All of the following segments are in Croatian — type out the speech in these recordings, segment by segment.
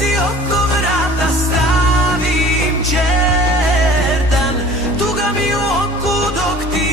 ti oko vrata stavim čerdan. Tuga mi u oku dok ti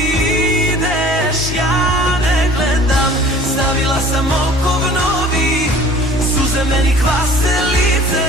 ideš Ja ne gledam. Stavila sam oko v novi Suze meni kvase lice.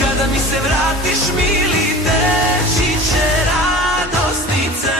Kada mi se vratiš mili Teći će radosnice.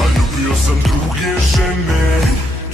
A ljubio sam druge žene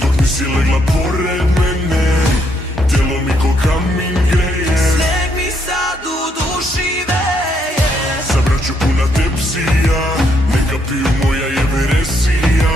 Dok nisi legla pored kamin greje Sneg mi sad u duši veje. Sa braću puna tepsija Neka piju moja jeberesija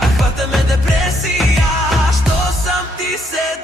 A hvata me depresija Što sam ti se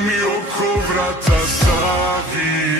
ми од коврата завижден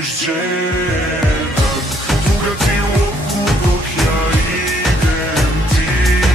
Тука ти у оку док ја идем Ти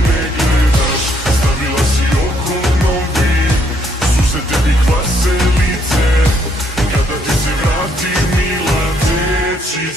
не гледаш. Ставила си око нови Сузе те ми лице Када ти се врати мила течи